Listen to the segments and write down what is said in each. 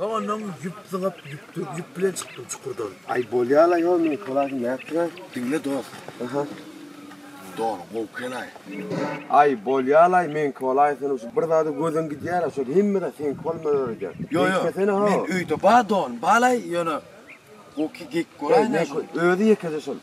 Ondan ýüp zyňyp, ýüp, ýüp bilen çykdym çukurdan. Ay bolýala ýol men kolaj nätme? Diňle dost. Aha. Dor, gow kelay. Ay bolýala men kolaj sen şu bir zady gözün gidýär, şu hemmede sen kolma öredýär. Yo yo. Men öýde ba don, balay ýöne goki gek golaýna. Özi ýekeje şol.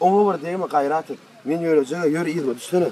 Oňa bir degme gaýrat et. Men ýörejega ýör yzyma düşsene.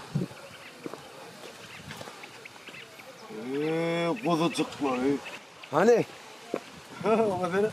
Eee guzujyklary. Hany? Oňa sene.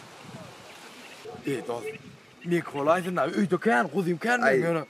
Eý dost. Mikolaýsyn da öýde kän guzym kän men ýöne.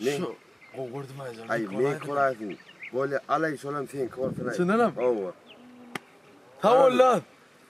Şu gowy gördüm aýdyň. Aý Mikolaýsyn. Bolýa alaý şolam seňki bolsun aý. Çyndanam. Hawa. Sag bol dost.